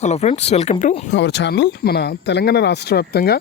Hello friends welcome to our channel మన తెలంగాణ రాష్ట్ర వ్యాప్తంగా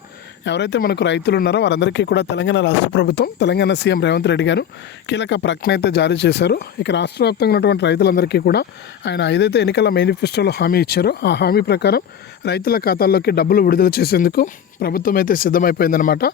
ఎవరైతే మనకు రైతులు ఉన్నారో వారందరికీ కూడా తెలంగాణ రాష్ట్ర ప్రభుత్వం తెలంగాణ సీఎం రేవంత్ రెడ్డి గారు కీలక ప్రకటన అయితే జారీ చేశారు. ఇక రాష్ట్ర వ్యాప్తంగా ఉన్నటువంటి రైతులందరికీ కూడా ఆయన ఏదైతే ఎన్నికల మేనిఫెస్టోలో హామీ ఇచ్చారో ఆ హామీ ప్రకారం రైతుల ఖాతాల్లోకి డబ్బులు విడుదల చేసేందుకు ప్రభుత్వం అయితే సిద్ధమైపోయిందనమాట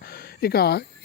ఇక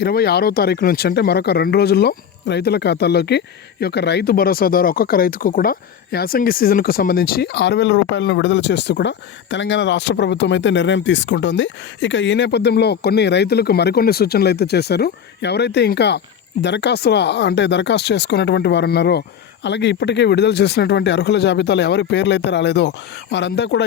ఇరవై ఆరో తారీఖు నుంచి అంటే మరొక రెండు రోజుల్లో రైతుల ఖాతాల్లోకి ఈ యొక్క రైతు భరోసా ద్వారా ఒక్కొక్క రైతుకు కూడా యాసంగి సీజన్కు సంబంధించి ఆరు వేల రూపాయలను విడుదల చేస్తూ కూడా తెలంగాణ రాష్ట్ర ప్రభుత్వం అయితే నిర్ణయం తీసుకుంటుంది. ఇక ఈ నేపథ్యంలో కొన్ని రైతులకు మరికొన్ని సూచనలు అయితే చేశారు. ఎవరైతే ఇంకా దరఖాస్తుల అంటే దరఖాస్తు చేసుకున్నటువంటి వారు ఉన్నారో అలాగే ఇప్పటికే విడుదల చేసినటువంటి అర్హుల జాబితాలో ఎవరి పేర్లు అయితే రాలేదో వారంతా కూడా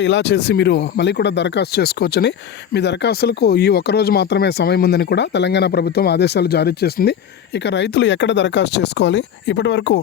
ఇలా చేసి మీరు మళ్ళీ కూడా దరఖాస్తు చేసుకోవచ్చని మీ దరఖాస్తులకు ఈ ఒక్కరోజు మాత్రమే సమయం ఉందని కూడా తెలంగాణ ప్రభుత్వం ఆదేశాలు జారీ చేసింది. ఇక రైతులు ఎక్కడ దరఖాస్తు చేసుకోవాలి? ఇప్పటి వరకు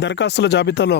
దరఖాస్తుల జాబితాలో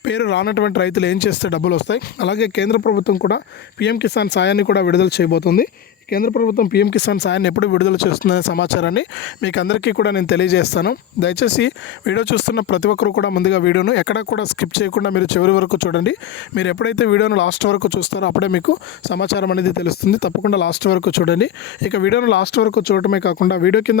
పేరు రానటువంటి రైతులు ఏం చేస్తే డబ్బులు వస్తాయి? అలాగే కేంద్ర ప్రభుత్వం కూడా పీఎం కిసాన్ సాయాన్ని కూడా విడుదల చేయబోతుంది. కేంద్ర ప్రభుత్వం పీఎం కిసాన్ సాయాన్ని ఎప్పుడు విడుదల చేస్తుందనే సమాచారాన్ని మీకు అందరికీ కూడా నేను తెలియజేస్తాను. దయచేసి వీడియో చూస్తున్న ప్రతి ఒక్కరు కూడా ముందుగా వీడియోను ఎక్కడా కూడా స్కిప్ చేయకుండా మీరు చివరి వరకు చూడండి. మీరు ఎప్పుడైతే వీడియోను లాస్ట్ వరకు చూస్తారో అప్పుడే మీకు సమాచారం అనేది తెలుస్తుంది. తప్పకుండా లాస్ట్ వరకు చూడండి. ఇక వీడియోను లాస్ట్ వరకు చూడటమే కాకుండా వీడియో కింద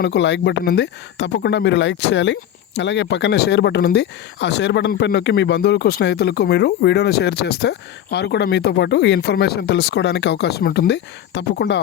మనకు లైక్ బటన్ ఉంది. తప్పకుండా మీరు లైక్ చేయాలి. అలాగే పక్కనే షేర్ బటన్ ఉంది. ఆ షేర్ బటన్ పైన నొక్కి మీ బంధువులకు స్నేహితులకు మీరు వీడియోని షేర్ చేస్తే వారు కూడా మీతో పాటు ఈ ఇన్ఫర్మేషన్ తెలుసుకోవడానికి అవకాశం ఉంటుంది. తప్పకుండా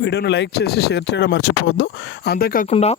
వీడియోను లైక్ చేసి షేర్ చేయడం మర్చిపోవద్దు. అంతేకాకుండా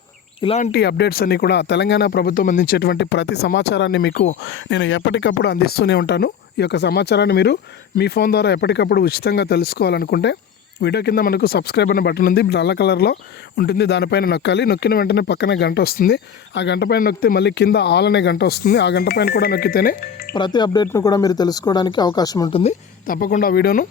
ఇలాంటి అప్డేట్స్ అన్నీ కూడా తెలంగాణ ప్రభుత్వం అందించేటువంటి ప్రతి సమాచారాన్ని మీకు నేను ఎప్పటికప్పుడు అందిస్తూనే ఉంటాను. ఈ యొక్క సమాచారాన్ని మీరు మీ ఫోన్ ద్వారా ఎప్పటికప్పుడు ఉచితంగా తెలుసుకోవాలనుకుంటే వీడియో కింద మనకు సబ్స్క్రైబ్ అనే బటన్ ఉంది. నల్ల కలర్లో ఉంటుంది. దానిపైన నొక్కాలి. నొక్కిన వెంటనే పక్కనే గంట వస్తుంది. ఆ గంట పైన నొక్కితే మళ్ళీ కింద ఆల్ అనే గంట వస్తుంది. ఆ గంట పైన కూడా నొక్కితేనే ప్రతి అప్డేట్ను కూడా మీరు తెలుసుకోవడానికి అవకాశం ఉంటుంది. తప్పకుండా ఆ వీడియోను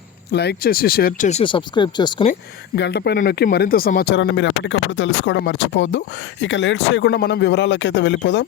లైక్ చేసి షేర్ చేసి సబ్స్క్రైబ్ చేసుకుని గంట పైన నొక్కి మరింత సమాచారాన్ని మీరు ఎప్పటికప్పుడు తెలుసుకోవడం మర్చిపోవద్దు. ఇక లేట్ చేయకుండా మనం వివరాలకైతే వెళ్ళిపోదాం.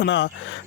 మన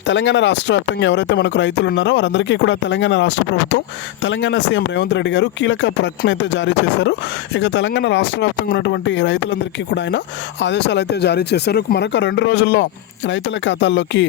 తెలంగాణ రాష్ట్ర వ్యాప్తంగా ఎవరైతే మనకు రైతులు ఉన్నారో వారందరికీ కూడా తెలంగాణ రాష్ట్ర ప్రభుత్వం తెలంగాణ సీఎం రేవంత్ రెడ్డి గారు కీలక ప్రకటన అయితే జారీ చేశారు. ఇక తెలంగాణ రాష్ట్ర వ్యాప్తంగా ఉన్నటువంటి రైతులందరికీ కూడా ఆయన ఆదేశాలు అయితే జారీ చేశారు. మరొక రెండు రోజుల్లో రైతుల ఖాతాల్లోకి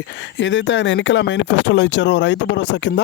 ఏదైతే ఆయన ఎన్నికల మేనిఫెస్టోలో ఇచ్చారో రైతు భరోసా కింద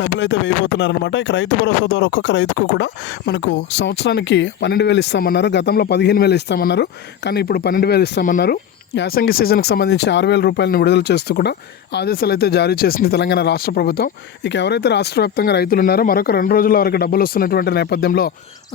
డబ్బులు అయితే వేయబోతున్నారనమాట ఇక రైతు భరోసా ద్వారా ఒక్కొక్క రైతుకు కూడా మనకు సంవత్సరానికి పన్నెండు వేలు ఇస్తామన్నారు. గతంలో పదిహేను వేలు ఇస్తామన్నారు. కానీ ఇప్పుడు పన్నెండు వేలు ఇస్తామన్నారు. యాసంగి సీజన్కి సంబంధించి ఆరు వేల రూపాయలను విడుదల చేస్తూ కూడా ఆదేశాలు అయితే జారీ చేసింది తెలంగాణ రాష్ట్ర ప్రభుత్వం. ఇక ఎవరైతే రాష్ట్ర వ్యాప్తంగా రైతులు ఉన్నారో మరొక రెండు రోజుల వరకు డబ్బులు వస్తున్నటువంటి నేపథ్యంలో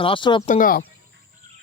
రాష్ట్ర వ్యాప్తంగా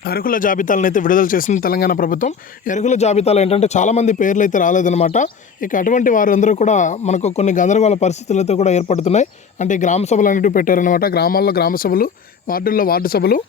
అర్హుల జాబితాలను అయితే విడుదల చేసింది తెలంగాణ ప్రభుత్వం. ఈ అర్హుల జాబితాలో ఏంటంటే చాలామంది పేర్లు అయితే రాలేదన్నమాట. ఇక అటువంటి వారందరూ కూడా మనకు కొన్ని గందరగోళ పరిస్థితులు అయితే కూడా ఏర్పడుతున్నాయి. అంటే ఈ గ్రామ సభలు అనేటివి పెట్టారనమాట గ్రామాల్లో గ్రామ సభలు వార్డుల్లో వార్డు సభలు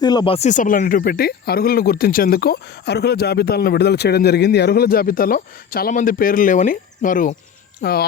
బస్తీల్లో బస్సీ సభలు అనేటివి పెట్టి అర్హులను గుర్తించేందుకు అర్హుల జాబితాలను విడుదల చేయడం జరిగింది. అర్హుల జాబితాలో చాలామంది పేర్లు లేవని వారు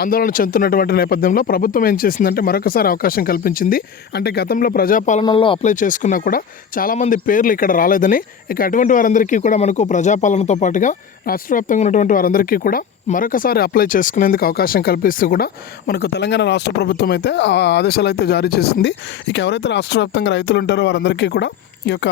ఆందోళన చెందుతున్నటువంటి నేపథ్యంలో ప్రభుత్వం ఏం చేసిందంటే మరొకసారి అవకాశం కల్పించింది. అంటే గతంలో ప్రజాపాలనలో అప్లై చేసుకున్నా కూడా చాలామంది పేర్లు ఇక్కడ రాలేదని. ఇక అటువంటి వారందరికీ కూడా మనకు ప్రజాపాలనతో పాటుగా రాష్ట్ర వ్యాప్తంగా ఉన్నటువంటి వారందరికీ కూడా మరొకసారి అప్లై చేసుకునేందుకు అవకాశం కల్పిస్తూ కూడా మనకు తెలంగాణ రాష్ట్ర ప్రభుత్వం అయితే ఆ ఆదేశాలు అయితే జారీ చేసింది. ఇక ఎవరైతే రాష్ట్ర వ్యాప్తంగా రైతులు ఉంటారో వారందరికీ కూడా ఈ యొక్క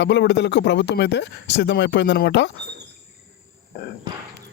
డబ్బుల విడుదలకు ప్రభుత్వం అయితే సిద్ధమైపోయిందనమాట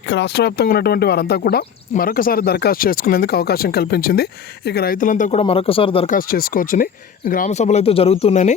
ఇక రాష్ట్ర వ్యాప్తంగా ఉన్నటువంటి వారంతా కూడా మరొకసారి దరఖాస్తు చేసుకునేందుకు అవకాశం కల్పించింది. ఇక రైతులంతా కూడా మరొకసారి దరఖాస్తు చేసుకోవచ్చని గ్రామ సభలు అయితే జరుగుతున్నాయని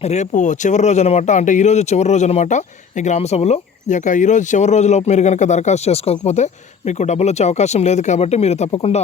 రేపు చివరి రోజు అనమాట అంటే ఈరోజు చివరి రోజు అనమాట ఈ గ్రామ సభలో. ఈ ఈరోజు చివరి రోజులోపు మీరు కనుక దరఖాస్తు చేసుకోకపోతే మీకు డబ్బులు వచ్చే అవకాశం లేదు కాబట్టి మీరు తప్పకుండా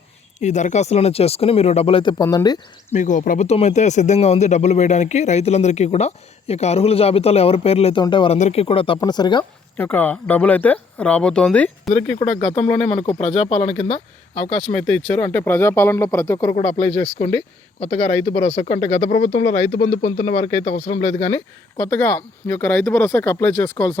ఈ దరఖాస్తులను చేసుకుని మీరు డబ్బులు అయితే పొందండి. మీకు ప్రభుత్వం అయితే సిద్ధంగా ఉంది డబ్బులు వేయడానికి. రైతులందరికీ కూడా ఇక అర్హుల జాబితాలో ఎవరి పేర్లు అయితే ఉంటాయో వారందరికీ కూడా తప్పనిసరిగా యొక్క డబ్బులు అయితే రాబోతోంది. అందరికీ కూడా గతంలోనే మనకు ప్రజాపాలన కింద అవకాశం అయితే ఇచ్చారు. అంటే ప్రజాపాలనలో ప్రతి ఒక్కరు కూడా అప్లై చేసుకోండి. కొత్తగా రైతు భరోసాకు అంటే గత ప్రభుత్వంలో రైతు బంధు పొందుతున్న వారికి అయితే అవసరం లేదు కానీ కొత్తగా ఈ యొక్క రైతు భరోసాకు అప్లై చేసుకోవాల్సి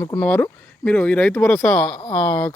అనుకున్నవారు మీరు ఈ రైతు భరోసా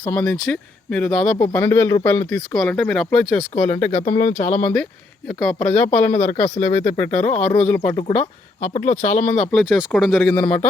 సంబంధించి మీరు దాదాపు పన్నెండు వేల రూపాయలను తీసుకోవాలంటే మీరు అప్లై చేసుకోవాలంటే గతంలోనే చాలామంది యొక్క ప్రజాపాలన దరఖాస్తులు ఏవైతే పెట్టారో ఆరు రోజుల పాటు కూడా అప్పట్లో చాలామంది అప్లై చేసుకోవడం జరిగిందనమాట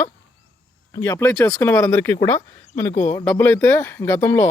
ఈ అప్లై చేసుకున్న వారందరికీ కూడా మనకు డబ్బులు అయితే గతంలో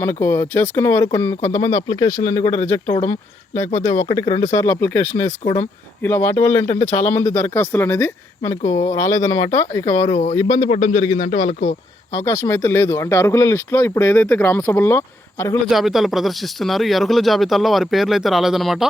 మనకు చేసుకున్న వారు కొన్ని కొంతమంది అప్లికేషన్లు అన్నీ కూడా రిజెక్ట్ అవ్వడం లేకపోతే ఒకటికి రెండు సార్లు అప్లికేషన్ వేసుకోవడం ఇలా వాటి వల్ల ఏంటంటే చాలామంది దరఖాస్తులు అనేది మనకు రాలేదన్నమాట. ఇక వారు ఇబ్బంది పడడం జరిగింది అంటే వాళ్ళకు అవకాశం అయితే లేదు. అంటే అర్హుల లిస్టులో ఇప్పుడు ఏదైతే గ్రామ సభల్లో అర్హుల జాబితాలు ప్రదర్శిస్తున్నారు. ఈ అర్హుల జాబితాలో వారి పేర్లు అయితే రాలేదనమాట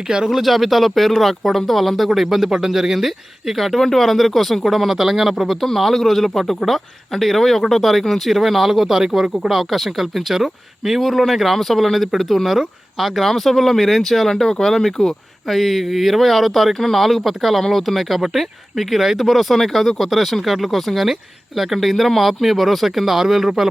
ఇక అర్హుల జాబితాలో పేర్లు రాకపోవడంతో వాళ్ళంతా కూడా ఇబ్బంది పడడం జరిగింది. ఇక అటువంటి వారందరి కోసం కూడా మన తెలంగాణ ప్రభుత్వం నాలుగు రోజుల పాటు కూడా అంటే ఇరవై ఒకటో తారీఖు నుంచి ఇరవై నాలుగో తారీఖు వరకు కూడా అవకాశం కల్పించారు. మీ ఊర్లోనే గ్రామ సభలు అనేది పెడుతూ ఉన్నారు. ఆ గ్రామ సభల్లో మీరేం చేయాలంటే ఒకవేళ మీకు ఈ ఇరవై ఆరో తారీఖున నాలుగు పథకాలు అమలవుతున్నాయి కాబట్టి మీకు రైతు భరోసానే కాదు కొత్త రేషన్ కార్డుల కోసం కానీ లేకుంటే ఇందిరమ్మ ఆత్మీయ భరోసా కింద ఆరు వేల రూపాయల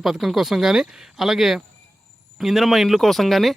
పథకం కోసం కానీ అలాగే ఇందిరమ్మ ఇండ్ల కోసం కానీ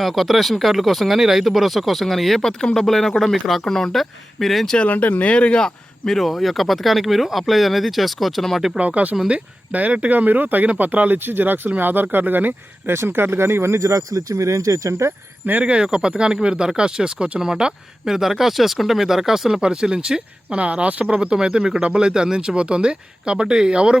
కొత్త రేషన్ కార్డుల కోసం కానీ రైతు భరోసా కోసం కానీ ఏ పథకం డబ్బులైనా కూడా మీకు రాకుండా ఉంటే మీరు ఏం చేయాలంటే నేరుగా మీరు ఈ యొక్క పథకానికి మీరు అప్లై అనేది చేసుకోవచ్చు అనమాట ఇప్పుడు అవకాశం ఉంది. డైరెక్ట్గా మీరు తగిన పత్రాలు ఇచ్చి జిరాక్సులు మీ ఆధార్ కార్డులు కానీ రేషన్ కార్డులు కానీ ఇవన్నీ జిరాక్సులు ఇచ్చి మీరు ఏం చేయొచ్చు అంటే నేరుగా ఈ యొక్క పథకానికి మీరు దరఖాస్తు చేసుకోవచ్చు అనమాట మీరు దరఖాస్తు చేసుకుంటే మీ దరఖాస్తులను పరిశీలించి మన రాష్ట్ర ప్రభుత్వం అయితే మీకు డబ్బులు అయితే అందించబోతోంది. కాబట్టి ఎవరు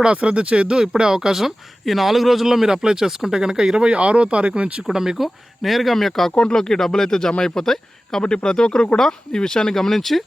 కూడా అశ్రద్ధ చేయొద్దు. ఇప్పుడే అవకాశం. ఈ నాలుగు రోజుల్లో మీరు అప్లై చేసుకుంటే కనుక ఇరవై ఆరో తారీఖు నుంచి కూడా మీకు నేరుగా మీ యొక్క అకౌంట్లోకి డబ్బులు అయితే జమ అయిపోతాయి. కాబట్టి ప్రతి ఒక్కరు కూడా ఈ విషయాన్ని గమనించి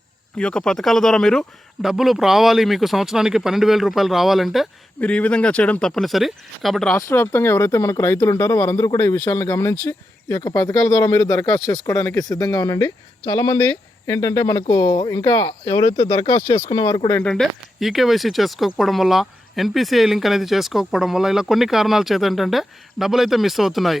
ఈ యొక్క పథకాల ద్వారా మీరు డబ్బులు రావాలి మీకు సంవత్సరానికి పన్నెండు వేల రూపాయలు రావాలంటే మీరు ఈ విధంగా చేయడం తప్పనిసరి. కాబట్టి రాష్ట్ర వ్యాప్తంగా ఎవరైతే మనకు రైతులు ఉంటారో వారందరూ కూడా ఈ విషయాలను గమనించి ఈ యొక్క పథకాల ద్వారా మీరు దరఖాస్తు చేసుకోవడానికి సిద్ధంగా ఉండండి. చాలామంది ఏంటంటే మనకు ఇంకా ఎవరైతే దరఖాస్తు చేసుకున్న వారు కూడా ఏంటంటే ఈకేవైసీ చేసుకోకపోవడం వల్ల ఎన్పిసిఐ లింక్ అనేది చేసుకోకపోవడం వల్ల ఇలా కొన్ని కారణాల చేత ఏంటంటే డబ్బులు అయితే మిస్ అవుతున్నాయి.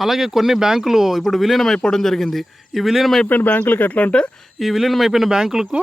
అలాగే కొన్ని బ్యాంకులు ఇప్పుడు విలీనం అయిపోవడం జరిగింది. ఈ విలీనం అయిపోయిన బ్యాంకులకు ఎట్లా అంటే ఈ విలీనం అయిపోయిన బ్యాంకులకు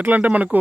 ఎట్లా అంటే మనకు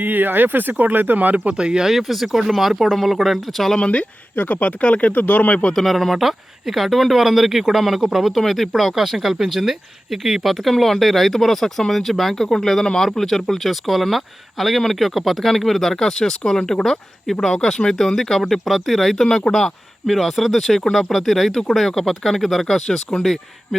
ఈ ఐఎఫ్ఎస్సి కోడ్లు అయితే మారిపోతాయి. ఈ ఐఎఫ్ఎస్సి కోడ్లు మారిపోవడం వల్ల కూడా ఏంటంటే చాలామంది ఈ యొక్క పథకాలకైతే దూరం అయిపోతున్నారనమాట ఇక అటువంటి వారందరికీ కూడా మనకు ప్రభుత్వం అయితే ఇప్పుడు అవకాశం కల్పించింది. ఇక ఈ పథకంలో అంటే రైతు భరోసాకు సంబంధించి బ్యాంక్ అకౌంట్లో ఏదైనా మార్పులు చేర్పులు చేసుకోవాలన్నా అలాగే మనకి యొక్క పథకానికి మీరు దరఖాస్తు చేసుకోవాలంటే కూడా ఇప్పుడు అవకాశం అయితే ఉంది. కాబట్టి ప్రతి రైతున్నా కూడా మీరు అశ్రద్ధ చేయకుండా ప్రతి రైతు కూడా ఈ యొక్క పథకానికి దరఖాస్తు చేసుకోండి. మీ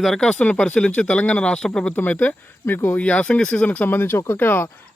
దరఖాస్తులను పరిశీలించి తెలంగాణ రాష్ట్ర ప్రభుత్వం అయితే మీకు ఈ యాసంగి సీజన్కి సంబంధించి ఒక్కొక్క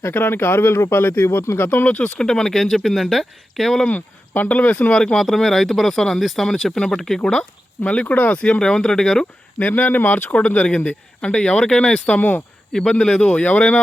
ఎకరానికి ఆరు వేల రూపాయలు అయితే ఇవ్వబోతుంది. గతంలో చూసుకుంటే మనకి ఏం చెప్పిందంటే కేవలం పంటలు వేసిన వారికి మాత్రమే రైతు భరోసాను అందిస్తామని చెప్పినప్పటికీ కూడా మళ్ళీ కూడా సీఎం రేవంత్ రెడ్డి గారు నిర్ణయాన్ని మార్చుకోవడం జరిగింది. అంటే ఎవరికైనా ఇస్తాము ఇబ్బంది లేదు. ఎవరైనా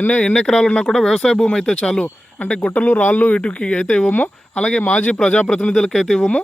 ఎన్ని ఎన్ని ఎకరాలు ఉన్నా కూడా వ్యవసాయ భూమి అయితే చాలు. అంటే గుట్టలు రాళ్ళు ఇటుకి అయితే ఇవ్వము. అలాగే మాజీ ప్రజాప్రతినిధులకి అయితే ఇవ్వము.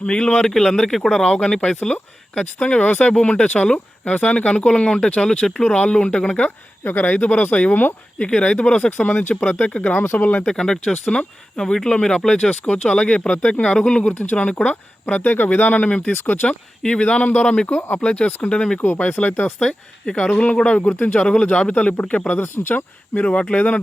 మిగిలిన వారికి వీళ్ళందరికీ కూడా రావు కానీ పైసలు ఖచ్చితంగా వ్యవసాయ భూమి ఉంటే చాలు వ్యవసాయానికి అనుకూలంగా ఉంటే చాలు చెట్లు రాళ్ళు ఉంటే కనుక ఈ యొక్క రైతు భరోసా ఇవ్వము. ఇక ఈ రైతు భరోసాకు సంబంధించి ప్రత్యేక గ్రామ సభలను అయితే కండక్ట్ చేస్తున్నాం. వీటిలో మీరు అప్లై చేసుకోవచ్చు. అలాగే ప్రత్యేకంగా అర్హులను గుర్తించడానికి కూడా ప్రత్యేక విధానాన్ని మేము తీసుకొచ్చాం. ఈ విధానం ద్వారా మీకు అప్లై చేసుకుంటేనే మీకు పైసలు అయితే వస్తాయి. ఇక అర్హులను కూడా గుర్తించి అర్హుల జాబితాలు ఇప్పటికే ప్రదర్శించాం. మీరు వాటిలో ఏదైనా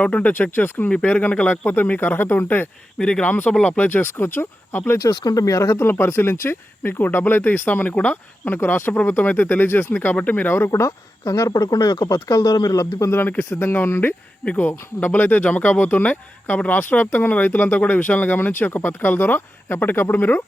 డౌట్ ఉంటే చెక్ చేసుకుని మీ పేరు కనుక లేకపోతే మీకు అర్హత ఉంటే మీరు ఈ గ్రామ సభలో అప్లై చేసుకోవచ్చు. అప్లై చేసుకుంటే మీ అర్హతలను పరిశీలించి మీకు డబ్బులు అయితే ఇస్తామని కూడా మనకు రాష్ట్ర ప్రభుత్వం అయితే తెలియజేసింది కాబట్టి మీరు ఎవరు కూడా కంగారు పడకుండా ఈ యొక్క పథకాల ద్వారా మీరు లబ్ధి పొందడానికి సిద్ధంగా ఉండండి. మీకు డబ్బులు అయితే జమ కాబోతున్నాయి. కాబట్టి రాష్ట్ర వ్యాప్తంగా ఉన్న రైతులంతా కూడా ఈ విషయాలను గమనించి యొక్క పథకాల ద్వారా ఎప్పటికప్పుడు మీరు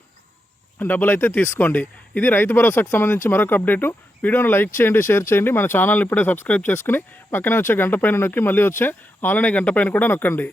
డబ్బులు అయితే తీసుకోండి. ఇది రైతు భరోసాకు సంబంధించి మరొక అప్డేటు. వీడియోను లైక్ చేయండి షేర్ చేయండి. మన ఛానల్ని ఇప్పుడే సబ్స్క్రైబ్ చేసుకుని పక్కనే వచ్చే గంట పైన నొక్కి మళ్ళీ వచ్చే ఆలనే గంట పైన కూడా నొక్కండి.